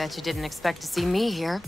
Bet you didn't expect to see me here.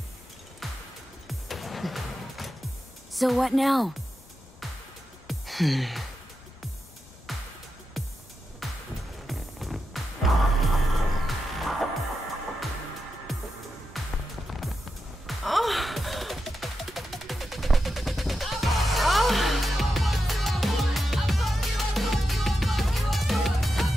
So what now?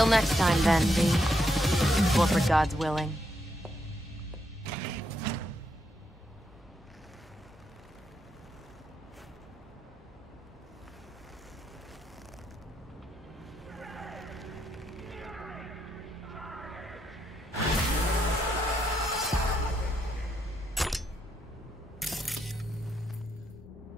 Till next time then, V. Wolford God's willing.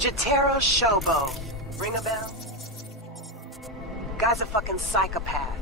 Jotaro Shobo. Ring a bell? Guy's a fucking psychopath.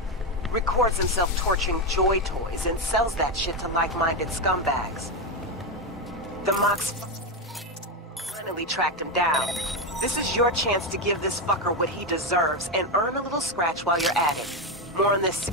Records himself torching joy toys and sells that shit to like-minded scumbags. The Mox finally tracked him down. This is your chance to give this fucker what he deserves and earn a little scratch while you're at it. More on this.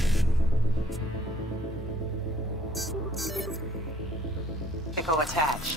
Echo attached.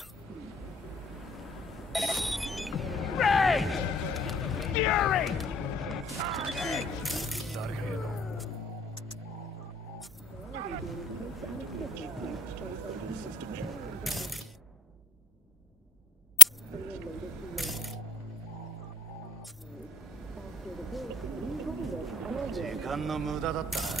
の無駄だった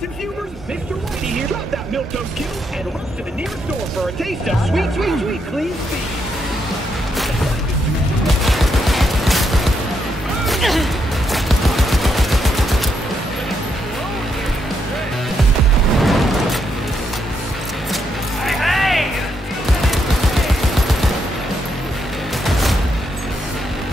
Brewers and Humors, Mr. Whitey here. Drop that milk toast kill and rush to the nearest store for a taste of sweet, sweet, sweet clean speed.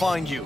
Find you.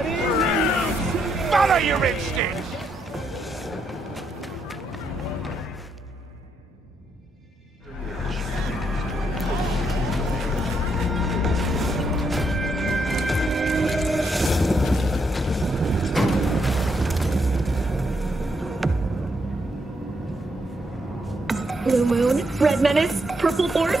Menace, Purple Force.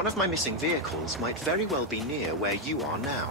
One of my missing vehicles might very well be near where you are now.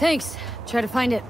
Thanks. Try to find it.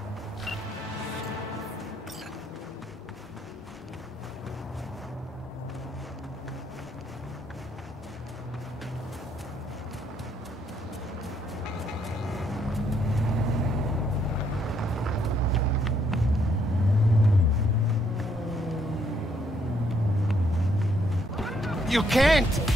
You can't!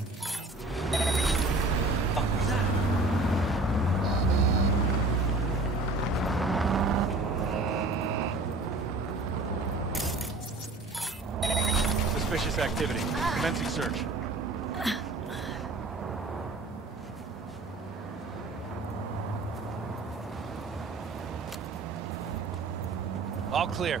All clear.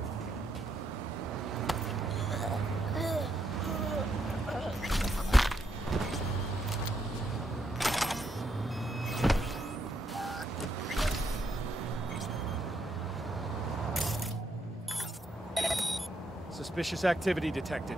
Suspicious activity detected.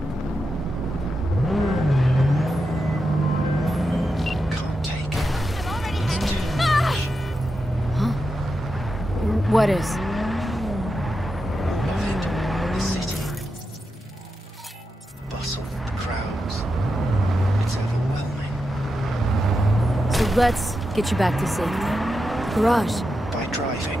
Get you back to safety. The garage. By driving.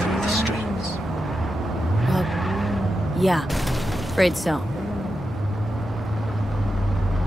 Through the streets. Uh, yeah. Afraid so.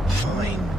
Fine.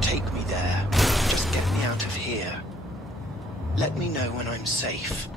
Take me there. Just get me out of here. Let me know when I'm safe.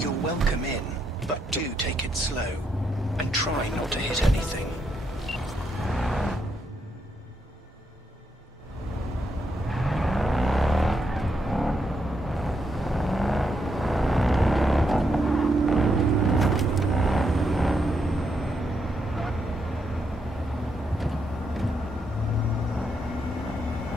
You're welcome in, but do take it slow. And try not to hit anything.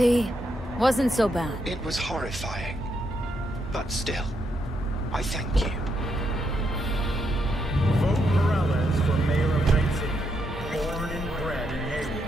See? Wasn't so bad. It was horrifying. But still, I thank you. Vote Peralez for mayor of Night City. Born and bred in Heywood.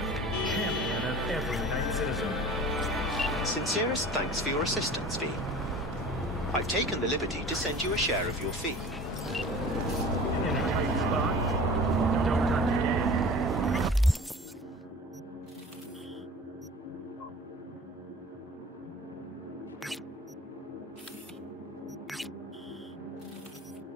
Champion of every Night citizen. Sincerest thanks for your assistance, V. I've taken the liberty to send you a share of your fee.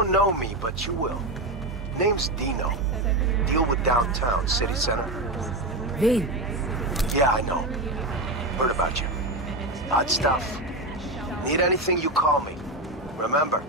Don't know me, but you will. Name's Dino. Deal with downtown, city center. V. Yeah, I know. Heard about you. Odd stuff. Need anything, you call me. Remember,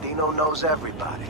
Dino knows everybody.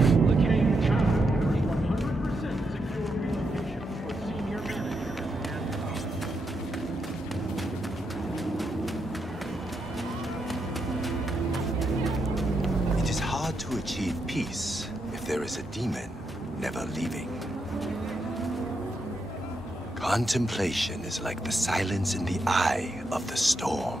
Contemplation is like the silence in the eye of the storm.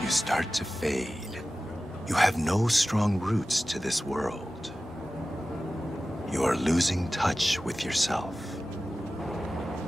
You start to fade. You have no strong roots to this world. You are losing touch with yourself.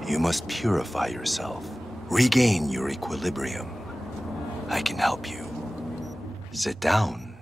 You must purify yourself, regain your equilibrium. I can help you. Sit down.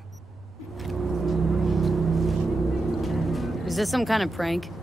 Is this some kind of prank?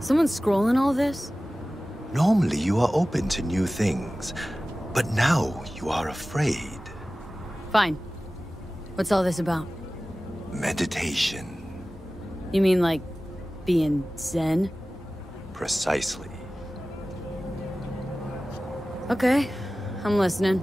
Someone scrolling all this? Normally you are open to new things, but now you are afraid. Fine. What's all this about? Meditation. You mean like being zen? Precisely. Okay, I'm listening.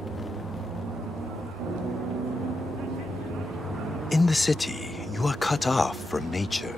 In the city, you are cut off from nature.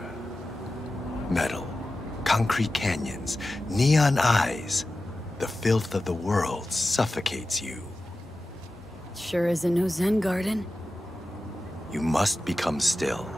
Metal, concrete canyons, neon eyes. The filth of the world suffocates you. Sure isn't no Zen garden. You must become still.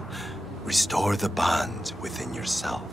Restore the bond within yourself.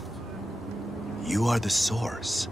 You are the source.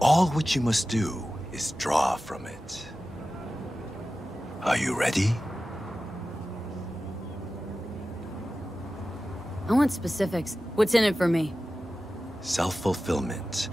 All which you must do is draw from it. Are you ready? I want specifics. What's in it for me? Self-fulfillment.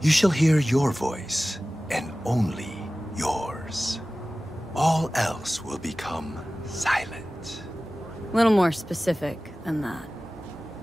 You shall hear your voice, and only yours. All else will become silent. A little more specific than that.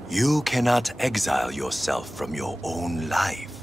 You cannot exile yourself from your own life.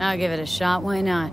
I'll give it a shot, why not?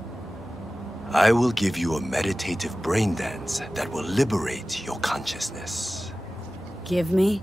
I will give you a meditative brain dance that will liberate your consciousness. Give me?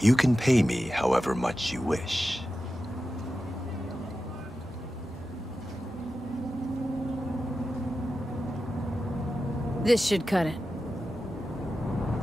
You can pay me however much you wish. This should cut it.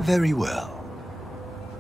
Very well.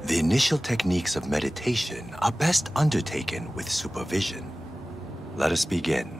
The initial techniques of meditation are best undertaken with supervision. Let us begin.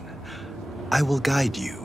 I will guide you.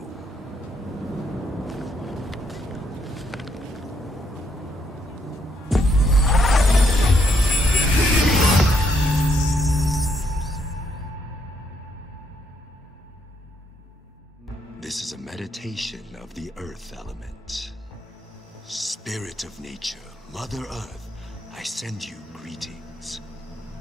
Mother Earth, I send you greetings.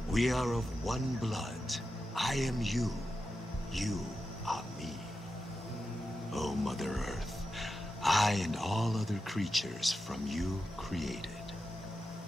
We are of one blood. I am you. You are me. O Mother Earth, I and all other creatures from you created.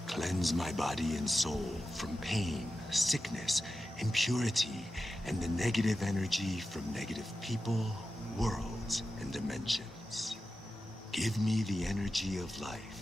Cleanse my body and soul from pain, sickness, impurity, and the negative energy from negative people, worlds, and dimensions. Give me the energy of life.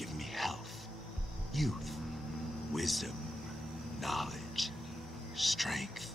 Give me health, youth, wisdom, knowledge, strength,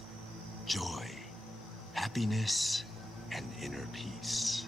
joy, happiness, and inner peace.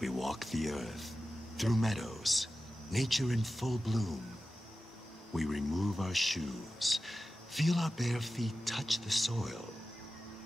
We walk the earth, through meadows, nature in full bloom. We remove our shoes, feel our bare feet touch the soil.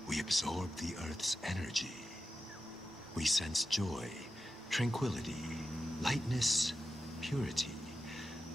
We absorb the earth's energy. We sense joy, tranquility, lightness, purity,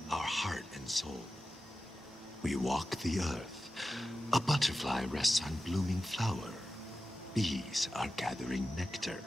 our heart and soul. We walk the earth. A butterfly rests on blooming flower. Bees are gathering nectar.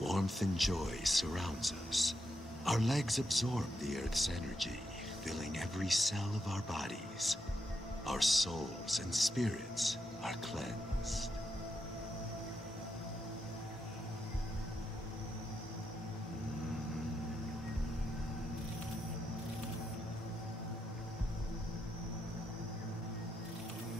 Warmth and joy surrounds us. Our legs absorb the earth's energy, filling every cell of our bodies. Our souls and spirits are cleansed.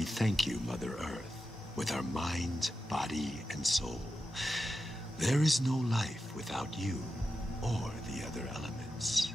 We thank you, Mother Earth, with our mind, body, and soul. There is no life without you or the other elements.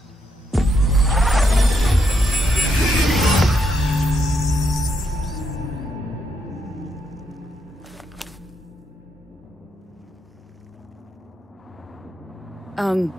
Um.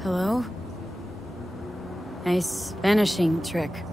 Hello? Nice vanishing trick.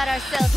got ourselves.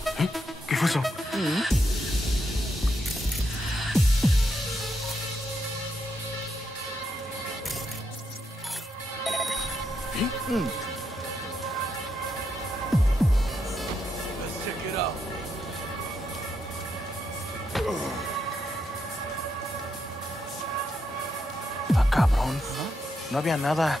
No había nada.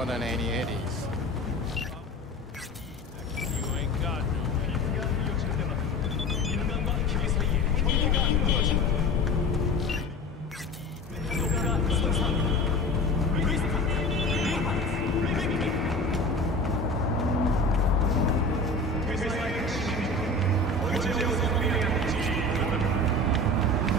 more than 80.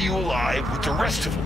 You alive with the rest of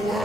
got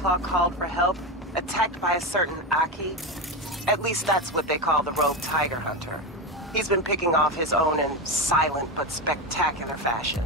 Claw called for help, attacked by a certain Aki. At least that's what they call the rogue Tyger hunter. He's been picking off his own in silent but spectacular fashion.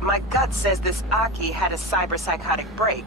My gut says this Aki had a cyberpsychotic break,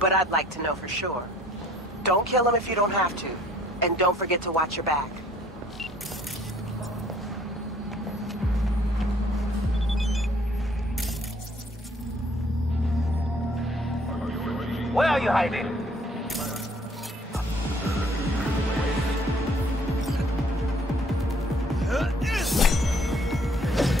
but I'd like to know for sure. Don't kill him if you don't have to, and don't forget to watch your back.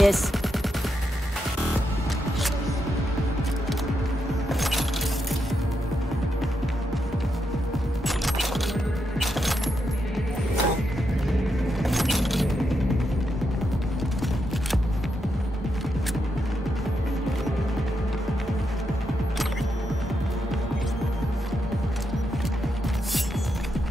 This?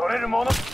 Hmm.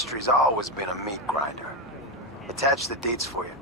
industry's always been a meat grinder. Attach the deeds for you.